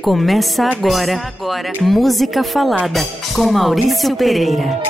Começa agora, Começa agora. Música Falada com Maurício Pereira.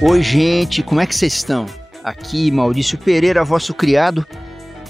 Oi, gente, como é que vocês estão? Aqui Maurício Pereira, vosso criado,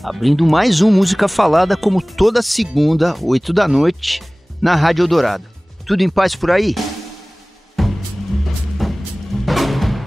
abrindo mais um Música Falada como toda segunda, 8 da noite, na Rádio Eldorado. Tudo em paz por aí?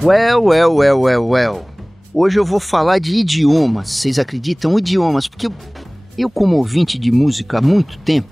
Well, well, well, well, well. Hoje eu vou falar de idiomas. Vocês acreditam? Idiomas, porque eu, como ouvinte de música há muito tempo,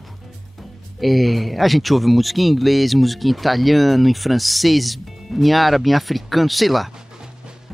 é, a gente ouve música em inglês, música em italiano, em francês, em árabe, em africano, sei lá.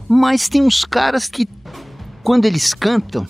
Mas tem uns caras que, quando eles cantam,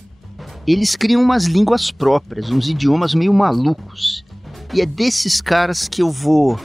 eles criam umas línguas próprias, uns idiomas meio malucos. E é desses caras que eu vou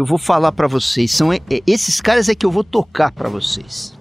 que eu vou falar para vocês. São é, esses caras é que eu vou tocar para vocês.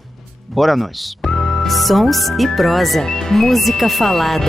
Bora nós. Sons e prosa, música falada.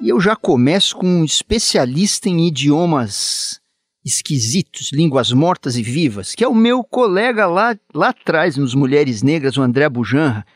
E eu já começo com um especialista em idiomas esquisitos, línguas mortas e vivas, que é o meu colega lá, lá atrás, nos Mulheres Negras, o André Bujanra,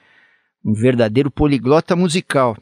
um verdadeiro poliglota musical.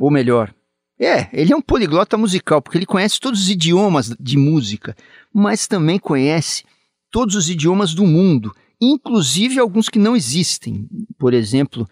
Ou melhor, é, ele é um poliglota musical, porque ele conhece todos os idiomas de música, mas também conhece todos os idiomas do mundo, inclusive alguns que não existem. Por exemplo,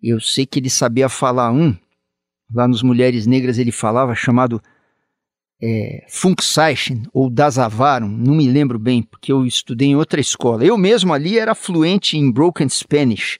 eu sei que ele sabia falar um, lá nos Mulheres Negras ele falava, chamado é, Funkszeichen ou Dasavarum, não me lembro bem, porque eu estudei em outra escola. Eu mesmo ali era fluente em Broken Spanish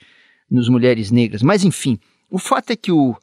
nos Mulheres Negras, mas enfim, o fato é que o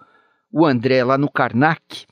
o André lá no Karnak,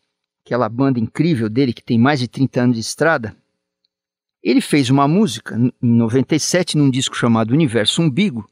aquela banda incrível dele que tem mais de 30 anos de estrada, ele fez uma música em 97 num disco chamado Universo Umbigo,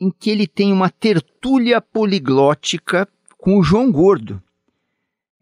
em que ele tem uma tertúlia poliglótica com o João Gordo.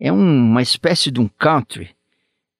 É um, uma espécie de um country.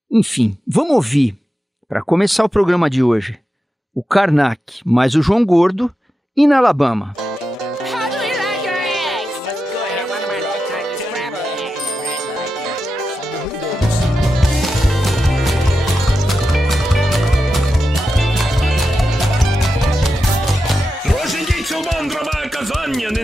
Enfim, vamos ouvir, para começar o programa de hoje, o Karnak mais o João Gordo e na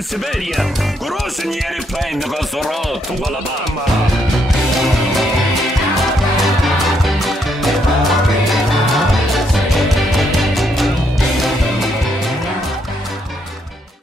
Alabama. in Siberia. Grosinieri plane Rosorot to Alabama.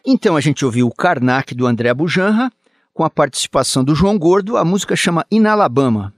Então a gente ouviu o Karnak do André Bujanra, com a participação do João Gordo, a música chama Inalabama,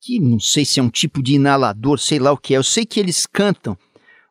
que não sei se é um tipo de inalador, sei lá o que é. Eu sei que eles cantam,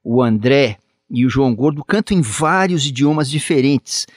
o André e o João Gordo cantam em vários idiomas diferentes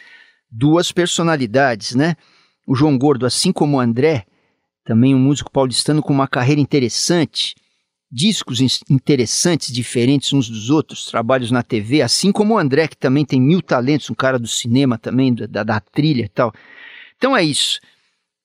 duas personalidades, né? O João Gordo, assim como o André, também um músico paulistano com uma carreira interessante, discos interessantes, diferentes uns dos outros, trabalhos na TV, assim como o André, que também tem mil talentos, um cara do cinema também, da, da trilha e tal. Então é isso.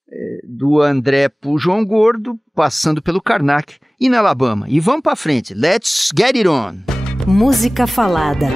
É, do André pro João Gordo, passando pelo Karnak e na Alabama. E vamos para frente. Let's get it on. Música falada.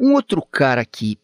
Um outro cara que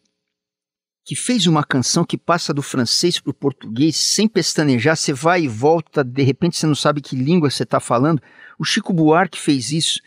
que fez uma canção que passa do francês para o português sem pestanejar, você vai e volta, de repente você não sabe que língua você está falando. O Chico Buarque fez isso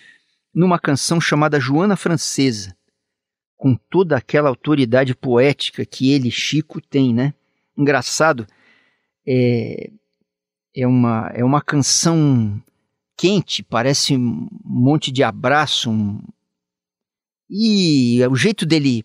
numa canção chamada Joana Francesa, com toda aquela autoridade poética que ele, Chico, tem, né? Engraçado, é, é, uma, é uma canção quente, parece um monte de abraço, um, e o jeito dele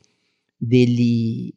dele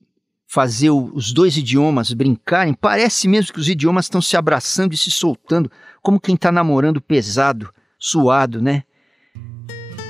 fazer os dois idiomas brincarem, parece mesmo que os idiomas estão se abraçando e se soltando, como quem está namorando pesado, suado, né?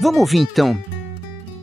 Vamos ouvir então,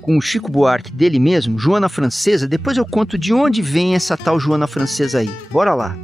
com o Chico Buarque dele mesmo, Joana Francesa, depois eu conto de onde vem essa tal Joana Francesa aí. Bora lá!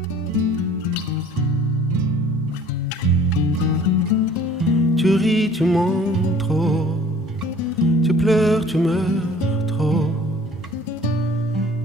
Tu ris, tu montres, tu pleures, tu meurs.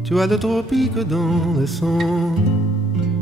Tu as le tropique dans le sang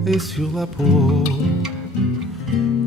et sur la peau.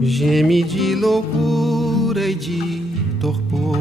J'ai de loucura et de torpor.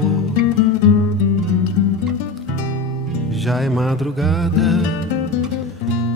Já é madrugada.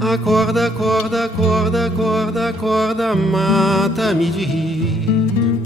Acorda, acorda, acorda, acorda, acorda, mata-me de rir.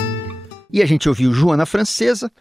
E a gente ouviu Joana Francesa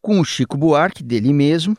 com o Chico Buarque, dele mesmo.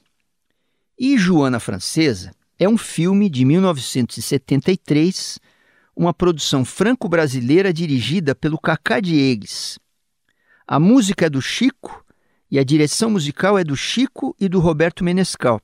E Joana Francesa é um filme de 1973, uma produção franco-brasileira dirigida pelo Cacá Diegues. A música é do Chico e a direção musical é do Chico e do Roberto Menescal.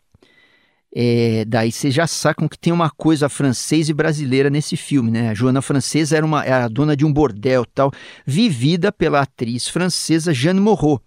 É, daí vocês já sacam que tem uma coisa francesa e brasileira nesse filme, né? A Joana Francesa era, uma, era a dona de um bordel tal, vivida pela atriz francesa Jeanne Moreau,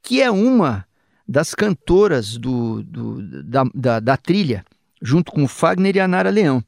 que é uma das cantoras do, do da, da, da, trilha, junto com o Fagner e a Nara Leão.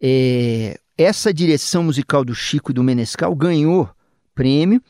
É, essa direção musical do Chico e do Menescal ganhou prêmio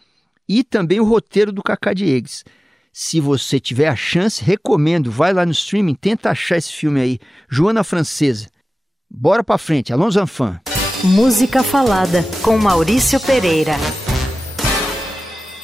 e também o roteiro do Cacá Diegues. Se você tiver a chance, recomendo, vai lá no streaming, tenta achar esse filme aí, Joana Francesa. Bora pra frente, Alonso Zanfan. Música Falada, com Maurício Pereira.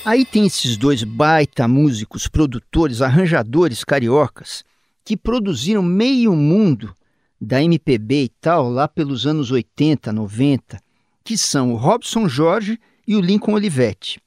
Aí tem esses dois baita músicos, produtores, arranjadores cariocas, que produziram meio mundo da MPB e tal, lá pelos anos 80, 90, que são o Robson Jorge e o Lincoln Olivetti.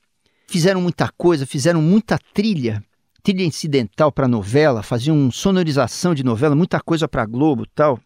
Fizeram muita coisa, fizeram muita trilha trilha incidental para novela, faziam sonorização de novela, muita coisa para Globo tal.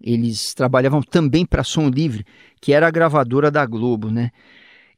Eles trabalhavam também para Som Livre, que era a gravadora da Globo, né?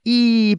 E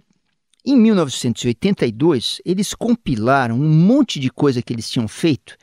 em 1982, eles compilaram um monte de coisa que eles tinham feito,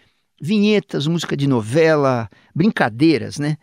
vinhetas, música de novela, brincadeiras, né?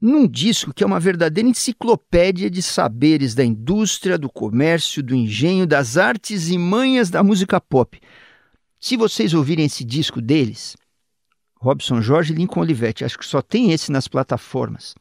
Num disco que é uma verdadeira enciclopédia de saberes da indústria, do comércio, do engenho, das artes e manhas da música pop. Se vocês ouvirem esse disco deles, Robson Jorge e Lincoln Olivetti, acho que só tem esse nas plataformas.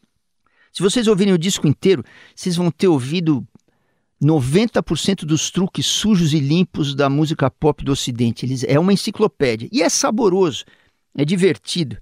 Se vocês ouvirem o disco inteiro, vocês vão ter ouvido 90% dos truques sujos e limpos da música pop do Ocidente. Eles, é uma enciclopédia. E é saboroso, é divertido.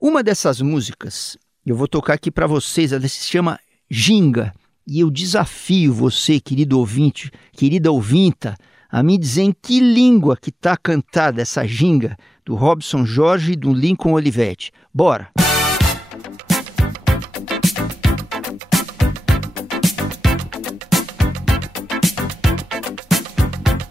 Uma dessas músicas, eu vou tocar aqui para vocês, ela se chama Ginga. E eu desafio você, querido ouvinte, querida ouvinta, a me dizer em que língua que está cantada essa ginga do Robson Jorge e do Lincoln Olivetti. Bora! Não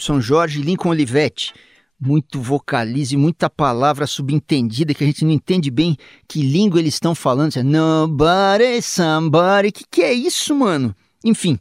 Robson Jorge e Lincoln Olivetti. Muito vocalize, muita palavra subentendida que a gente não entende bem que língua eles estão falando. É Nobody, somebody. Que que é isso, mano? Enfim,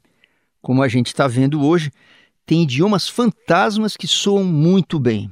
como a gente está vendo hoje, tem idiomas fantasmas que soam muito bem.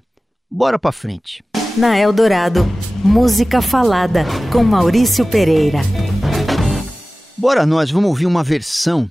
Bora pra frente. Na Eldorado, música falada com Maurício Pereira. Bora nós, vamos ouvir uma versão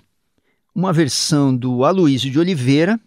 uma versão do Aloysio de Oliveira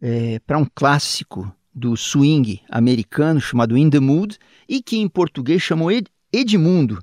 é, para um clássico do swing americano chamado In the Mood e que em português chamou Ed Edmundo.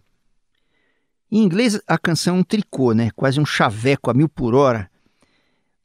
Em inglês a canção é um tricô, né? quase um chaveco a mil por hora.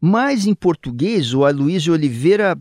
Mas em português o Aloysio Oliveira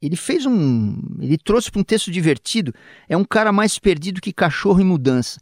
ele fez um, ele trouxe para um texto divertido. É um cara mais perdido que cachorro em mudança.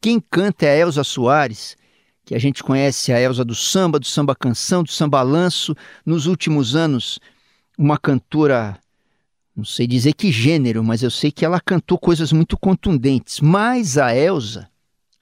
Quem canta é a Elza Soares que a gente conhece a Elsa do samba, do samba canção, do samba lanço. Nos últimos anos, uma cantora, não sei dizer que gênero, mas eu sei que ela cantou coisas muito contundentes. Mas a Elsa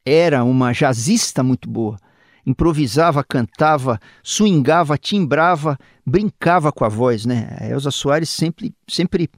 era uma jazzista muito boa. Improvisava, cantava, swingava, timbrava, brincava com a voz, né? A Elsa Soares sempre, sempre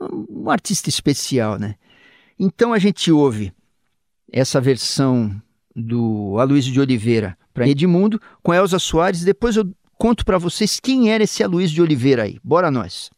um artista especial, né? Então a gente ouve essa versão do Aloysio de Oliveira para Edmundo, com Elza Soares. Depois eu conto para vocês quem era esse Aloysio de Oliveira aí. Bora nós!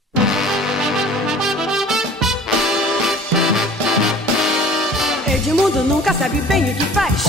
Edmundo nunca sabe bem o que faz.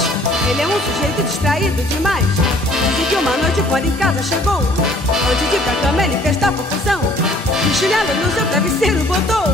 Ele é um sujeito distraído demais. Dizem que uma noite, quando em casa chegou, antes de ir pra cama, ele fez tal confusão. O no seu travesseiro botou.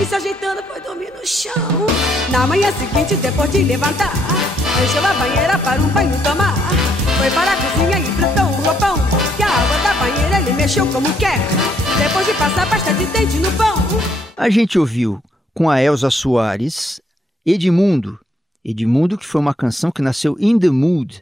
E se ajeitando, foi dormir no chão. Na manhã seguinte, depois de levantar, Encheu a banheira para um banho tomar. Foi para a cozinha e fritou mexeu como quer. Depois de passar pasta de dente no pão. A gente ouviu com a Elza Soares Edmundo. Edmundo, que foi uma canção que nasceu In the Mood,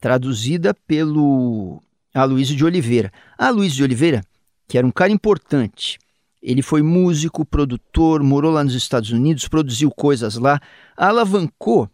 traduzida pelo Aloysio de Oliveira. Aloysio de Oliveira, que era um cara importante, ele foi músico, produtor, morou lá nos Estados Unidos, produziu coisas lá, alavancou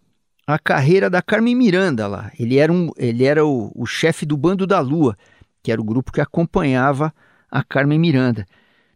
a carreira da Carmen Miranda lá. Ele era, um, ele era o, o chefe do Bando da Lua, que era o grupo que acompanhava a Carmen Miranda.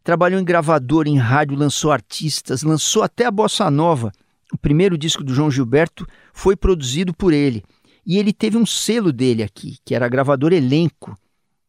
Trabalhou em gravador, em rádio, lançou artistas, lançou até a Bossa Nova. O primeiro disco do João Gilberto foi produzido por ele. E ele teve um selo dele aqui, que era a gravadora Elenco,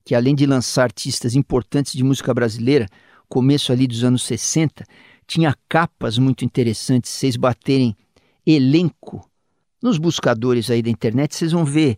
que além de lançar artistas importantes de música brasileira, começo ali dos anos 60, tinha capas muito interessantes. Vocês baterem elenco nos buscadores aí da internet, vocês vão ver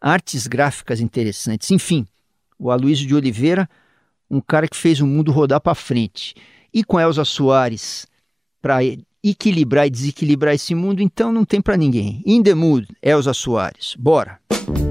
artes gráficas interessantes. Enfim, o Aloysio de Oliveira, um cara que fez o mundo rodar para frente. E com Elza Soares para equilibrar e desequilibrar esse mundo, então não tem para ninguém. In the mood, Elza Soares. Bora.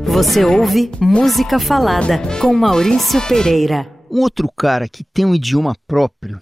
Você ouve Música Falada com Maurício Pereira. Um outro cara que tem um idioma próprio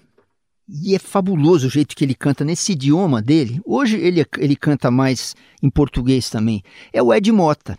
e é fabuloso o jeito que ele canta nesse idioma dele. Hoje ele, ele canta mais em português também. É o Ed Mota.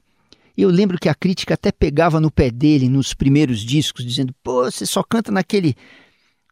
Eu lembro que a crítica até pegava no pé dele nos primeiros discos, dizendo: pô, você só canta naquele,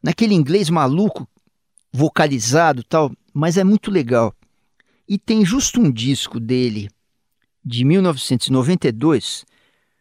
naquele inglês maluco, vocalizado tal. Mas é muito legal. E tem justo um disco dele, de 1992,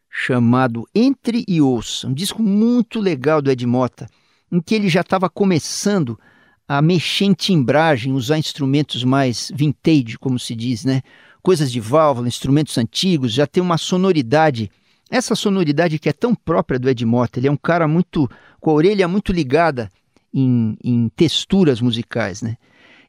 chamado Entre e Ouça, um disco muito legal do Ed Mota, em que ele já estava começando a mexer em timbragem, usar instrumentos mais vintage, como se diz, né? Coisas de válvula, instrumentos antigos, já tem uma sonoridade. Essa sonoridade que é tão própria do Ed Mota, ele é um cara muito com a orelha muito ligada em, em texturas musicais, né?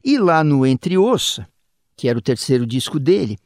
E lá no Entre Ouça, que era o terceiro disco dele,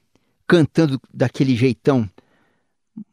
cantando daquele jeitão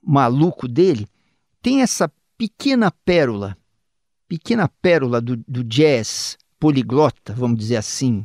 maluco dele, tem essa pequena pérola, pequena pérola do, do jazz poliglota, vamos dizer assim,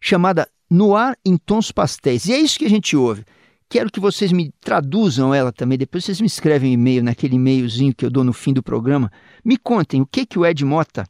chamada Noir em Tons Pastéis. E é isso que a gente ouve. Quero que vocês me traduzam ela também. Depois vocês me escrevem um e-mail, naquele e-mailzinho que eu dou no fim do programa. Me contem o que, que o Ed Mota,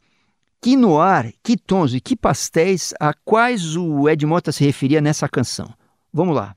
que noir, que tons e que pastéis, a quais o Ed Mota se referia nessa canção. Vamos lá.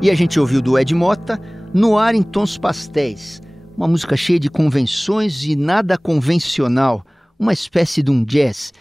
E a gente ouviu do Ed Mota No Ar em Tons Pastéis, uma música cheia de convenções e nada convencional, uma espécie de um jazz.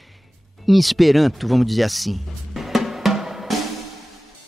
Em esperanto, vamos dizer assim.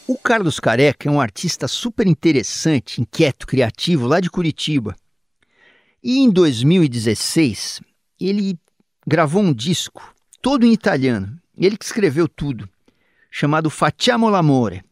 O Carlos Careca é um artista super interessante, inquieto, criativo, lá de Curitiba. E em 2016, ele gravou um disco, todo em italiano, ele que escreveu tudo, chamado Facciamo l'amore.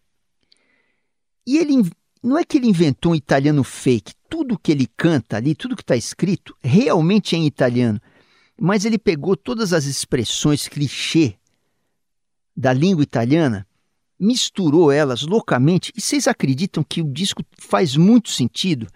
E ele não é que ele inventou um italiano fake, tudo que ele canta ali, tudo que está escrito, realmente é em italiano. Mas ele pegou todas as expressões clichê da língua italiana misturou elas loucamente. E vocês acreditam que o disco faz muito sentido?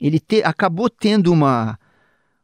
Ele te, acabou tendo uma,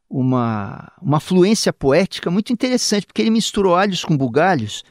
uma, uma fluência poética muito interessante, porque ele misturou alhos com bugalhos,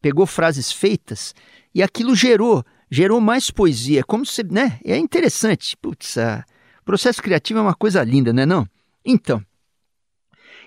pegou frases feitas e aquilo gerou, gerou mais poesia. Como se, né? É interessante. Putz, o processo criativo é uma coisa linda, não é não? Então,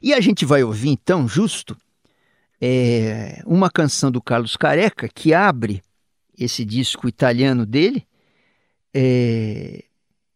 e a gente vai ouvir então, justo, é, uma canção do Carlos Careca que abre esse disco italiano dele, é,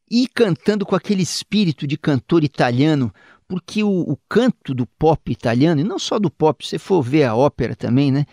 e cantando com aquele espírito de cantor italiano, porque o, o, canto do pop italiano, e não só do pop, se você for ver a ópera também, né?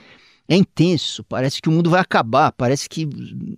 É intenso, parece que o mundo vai acabar, parece que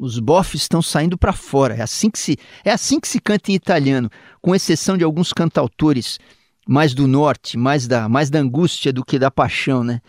os bofs estão saindo para fora. É assim que se é assim que se canta em italiano, com exceção de alguns cantautores mais do norte, mais da mais da angústia do que da paixão, né?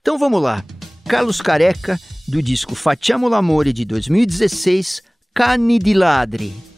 Então vamos lá. Carlos Careca, do disco Facciamo l'amore de 2016, Cani di Ladri.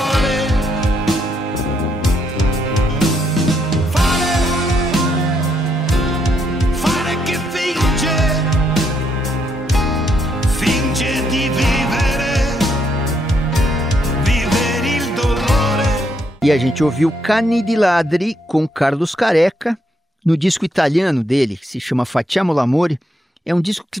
A gente ouviu Cani di Ladri com Carlos Careca no disco italiano dele, que se chama Facciamo l'amore. É um disco que,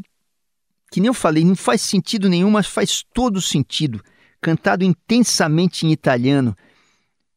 que nem eu falei, não faz sentido nenhum, mas faz todo sentido. Cantado intensamente em italiano,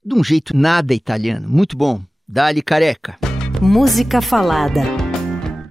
de um jeito nada italiano. Muito bom. Dali Careca. Música falada.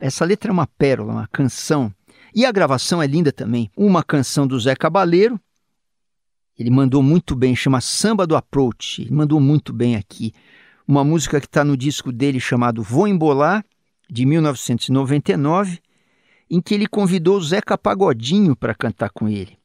Essa letra é uma pérola, uma canção. E a gravação é linda também. Uma canção do Zé Cabaleiro, ele mandou muito bem, chama Samba do Approach. Ele mandou muito bem aqui. Uma música que está no disco dele chamado Vou Embolar, de 1999, em que ele convidou o Zeca Pagodinho para cantar com ele.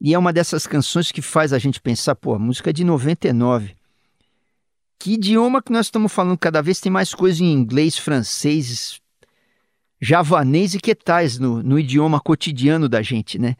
E é uma dessas canções que faz a gente pensar, pô, a música é de 99. Que idioma que nós estamos falando? Cada vez tem mais coisa em inglês, francês, javanês e que tais no, no idioma cotidiano da gente, né?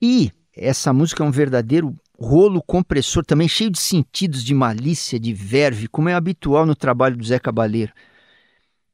E essa música é um verdadeiro rolo compressor, também cheio de sentidos de malícia, de verve, como é habitual no trabalho do Zé Cabaleiro.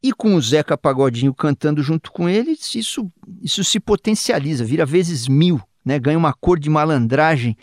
E com o Zeca Pagodinho cantando junto com ele, isso, isso se potencializa, vira vezes mil, né? ganha uma cor de malandragem.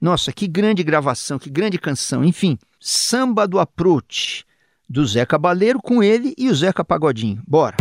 Nossa, que grande gravação, que grande canção. Enfim, Samba do Approach, do Zé Cabaleiro com ele e o Zeca Pagodinho. Bora!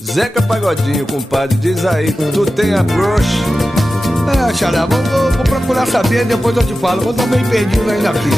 Zeca Pagodinho, compadre, diz aí, tu tem approach? É, Xará, vou, vou, vou, procurar saber, depois eu te falo. Eu tô meio perdido ainda aqui.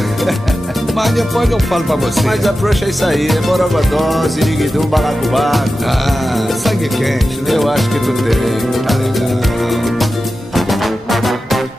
Mas depois eu falo pra você. Mas a prancha é isso aí, é borogodó, ziriguidum, balacobaco. Ah, sangue quente, né? Eu acho que tu tem. Tá legal.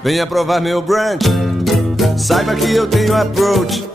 Venha provar meu brunch, saiba que eu tenho approach.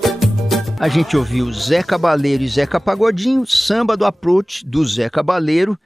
A gente ouviu Zé Cabaleiro e Zeca Pagodinho, samba do approach do Zé Cabaleiro.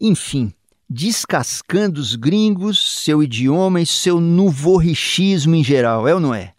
Enfim, descascando os gringos, seu idioma e seu nuvorrichismo em geral, é ou não é?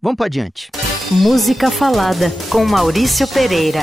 Vamos para adiante. Música Falada, com Maurício Pereira.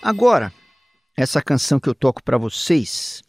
Agora, essa canção que eu toco para vocês,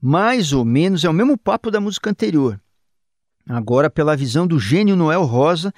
mais ou menos é o mesmo papo da música anterior. Agora pela visão do gênio Noel Rosa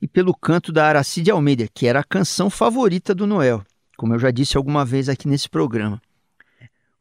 e pelo canto da Aracide Almeida, que era a canção favorita do Noel, como eu já disse alguma vez aqui nesse programa.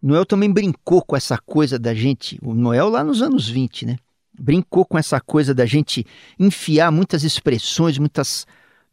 Noel também brincou com essa coisa da gente, o Noel lá nos anos 20, né? Brincou com essa coisa da gente enfiar muitas expressões, muitas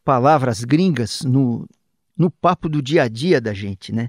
palavras gringas no, no papo do dia a dia da gente, né?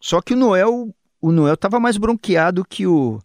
Só que o Noel, o Noel estava mais bronqueado que o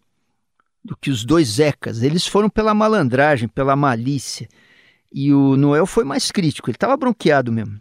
do que os dois Zecas. Eles foram pela malandragem, pela malícia. E o Noel foi mais crítico, ele estava bronqueado mesmo.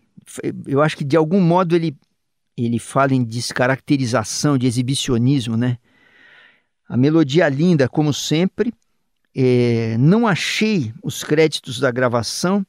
Eu acho que de algum modo ele ele fala em descaracterização, de exibicionismo, né? A melodia linda, como sempre. É, não achei os créditos da gravação,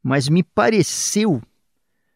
mas me pareceu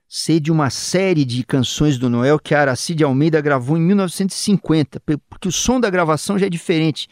ser de uma série de canções do Noel que a Aracide Almeida gravou em 1950, porque o som da gravação já é diferente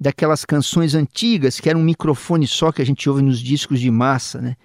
daquelas canções antigas, que era um microfone só que a gente ouve nos discos de massa, né?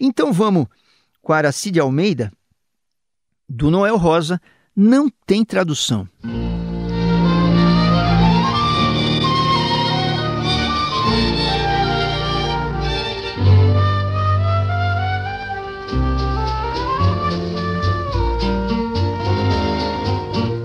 Então vamos com a Aracide Almeida do Noel Rosa não tem tradução.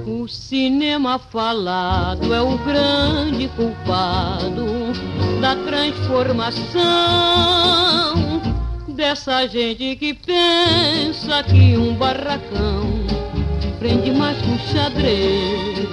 O cinema falado é o grande culpado da transformação dessa gente que pensa que um barracão prende mais que um xadrez.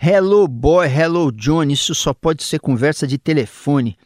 Hello boy, hello John, isso só pode ser conversa de telefone.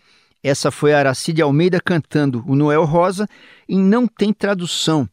Essa foi a Aracide Almeida cantando o Noel Rosa em Não Tem Tradução.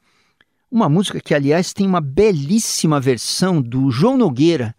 Uma música que, aliás, tem uma belíssima versão do João Nogueira.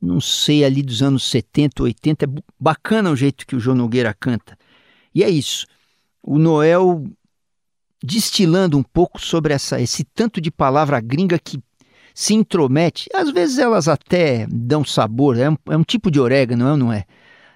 Não sei, ali dos anos 70, 80. É bacana o jeito que o João Nogueira canta. E é isso o Noel destilando um pouco sobre essa, esse tanto de palavra gringa que se intromete. Às vezes elas até dão sabor, é um, é um tipo de orégano, não é? Não é?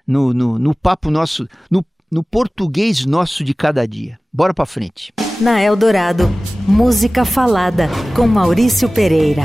No, no, no papo nosso, no, no português nosso de cada dia. Bora pra frente. Na Eldorado, música falada com Maurício Pereira.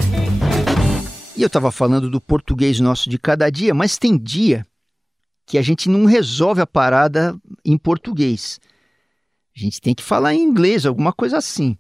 E eu estava falando do português nosso de cada dia, mas tem dia que a gente não resolve a parada em português. A gente tem que falar em inglês, alguma coisa assim.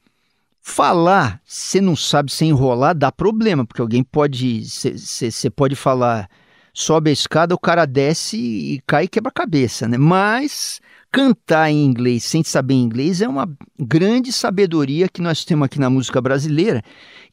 Falar, você não sabe se enrolar, dá problema, porque alguém pode. Você pode falar sobe a escada, o cara desce e cai e quebra a cabeça, né? Mas cantar em inglês sem saber inglês é uma grande sabedoria que nós temos aqui na música brasileira.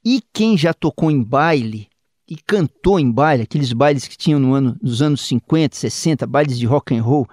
E quem já tocou em baile e cantou em baile, aqueles bailes que tinham no ano, nos anos 50, 60, bailes de rock and roll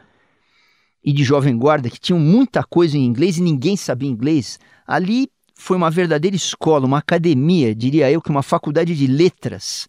e de jovem guarda, que tinham muita coisa em inglês e ninguém sabia inglês, ali foi uma verdadeira escola, uma academia, diria eu, que uma faculdade de letras,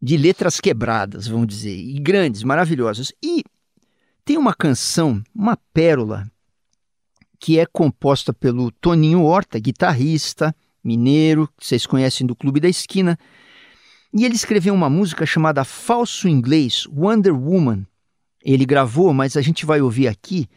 de letras quebradas, vamos dizer, e grandes, maravilhosas. E tem uma canção, uma pérola, que é composta pelo Toninho Horta, guitarrista mineiro, que vocês conhecem do Clube da Esquina, e ele escreveu uma música chamada Falso Inglês, Wonder Woman. Ele gravou, mas a gente vai ouvir aqui,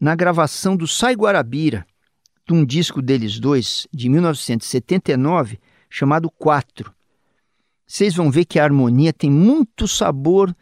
na gravação do Sai Guarabira, de um disco deles dois, de 1979, chamado Quatro. Vocês vão ver que a harmonia tem muito sabor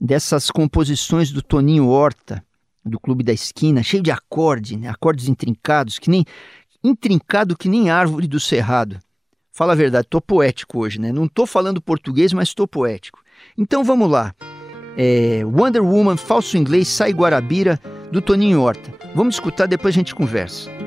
dessas composições do Toninho Horta, do Clube da Esquina, cheio de acorde, né? acordes intrincados, que nem intrincado que nem árvore do cerrado. Fala a verdade, tô poético hoje, né? Não tô falando português, mas tô poético. Então vamos lá. É Wonder Woman, falso inglês, Sai Guarabira, do Toninho Horta. Vamos escutar, depois a gente conversa.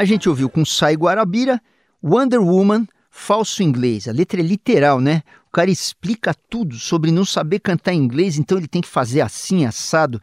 A gente ouviu com Sai Guarabira, Wonder Woman, falso inglês. A letra é literal, né? O cara explica tudo sobre não saber cantar inglês, então ele tem que fazer assim, assado.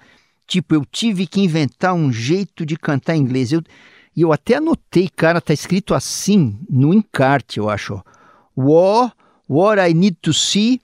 Tipo, eu tive que inventar um jeito de cantar inglês. Eu, e eu até anotei, cara, tá escrito assim no encarte, eu acho. What, what I need to see,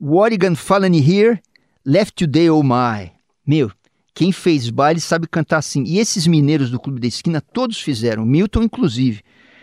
what you gonna fallen here, left today oh my. Meu, quem fez baile sabe cantar assim. E esses mineiros do Clube da Esquina todos fizeram, Milton inclusive.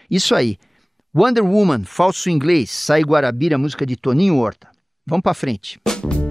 Isso aí. Wonder Woman, falso inglês, Sai Guarabira, música de Toninho Horta. Vamos para frente.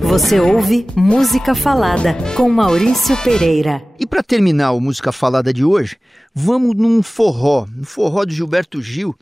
Você ouve Música Falada com Maurício Pereira. E para terminar o Música Falada de hoje, vamos num forró, no forró do Gilberto Gil,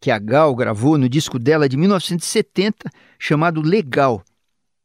que a Gal gravou no disco dela de 1970, chamado Legal.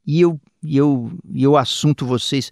E eu, eu, eu assunto vocês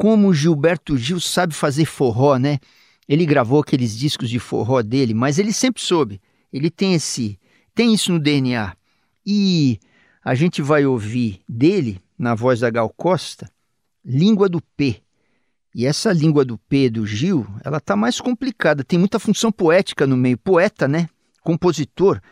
como Gilberto Gil sabe fazer forró, né? Ele gravou aqueles discos de forró dele, mas ele sempre soube. Ele tem esse, tem isso no DNA. E a gente vai ouvir dele, na voz da Gal Costa, Língua do P. E essa língua do P do Gil, ela tá mais complicada, tem muita função poética no meio. Poeta, né? Compositor.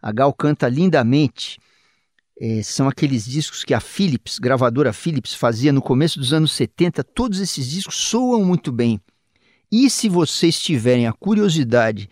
A Gal canta lindamente. É, são aqueles discos que a Philips, gravadora Philips, fazia no começo dos anos 70. Todos esses discos soam muito bem. E se vocês tiverem a curiosidade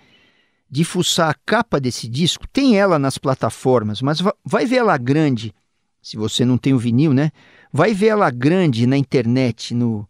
de fuçar a capa desse disco, tem ela nas plataformas, mas vai ver ela grande, se você não tem o vinil, né? Vai ver ela grande na internet, no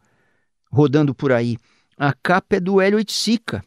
rodando por aí. A capa é do Hélio Sica,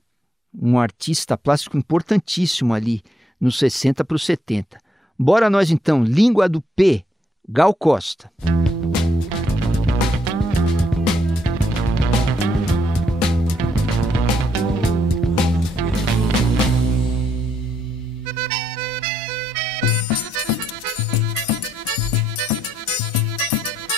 um artista plástico importantíssimo ali, nos 60 para os 70. Bora nós então, língua do P, Gal Costa.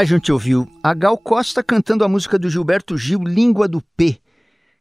A gente ouviu a Gal Costa cantando a música do Gilberto Gil, Língua do P,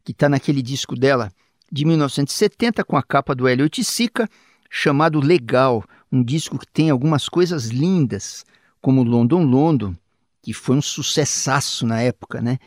que está naquele disco dela de 1970 com a capa do Hélio Oiticica, chamado Legal, um disco que tem algumas coisas lindas, como London London, que foi um sucessaço na época, né?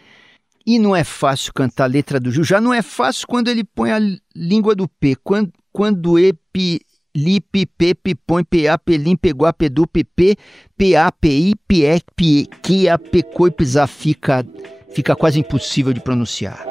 E não é fácil cantar a letra do Gil, já não é fácil quando ele põe a língua do P, quando, quando epi, Lipe, Pepe, Põe, PA, Pelim, Pegou, Pedu, PP, PA, PI, PE, PE, Kia, Pecoi, Pisar, fica, fica quase impossível de pronunciar.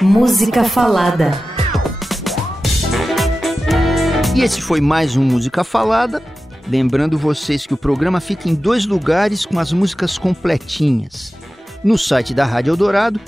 Música Falada. E esse foi mais um Música Falada. Lembrando vocês que o programa fica em dois lugares com as músicas completinhas. No site da Rádio Eldorado,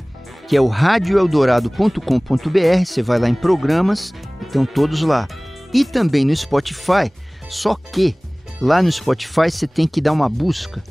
que é o radioeldorado.com.br, você vai lá em programas, estão todos lá. E também no Spotify, só que lá no Spotify você tem que dar uma busca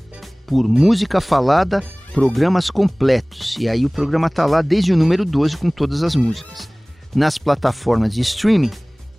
por música falada, programas completos. E aí o programa está lá desde o número 12 com todas as músicas. Nas plataformas de streaming,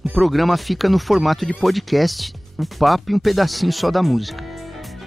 o programa fica no formato de podcast, um papo e um pedacinho só da música.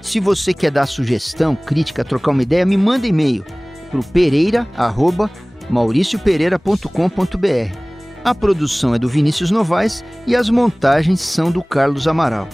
Se você quer dar sugestão, crítica, trocar uma ideia, me manda e-mail para o pereira@mauriciopereira.com.br. A produção é do Vinícius Novaes e as montagens são do Carlos Amaral.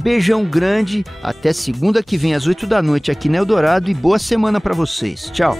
Beijão grande, até segunda que vem às 8 da noite aqui na Eldorado e boa semana para vocês. Tchau.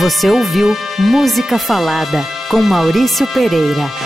Você ouviu Música Falada com Maurício Pereira.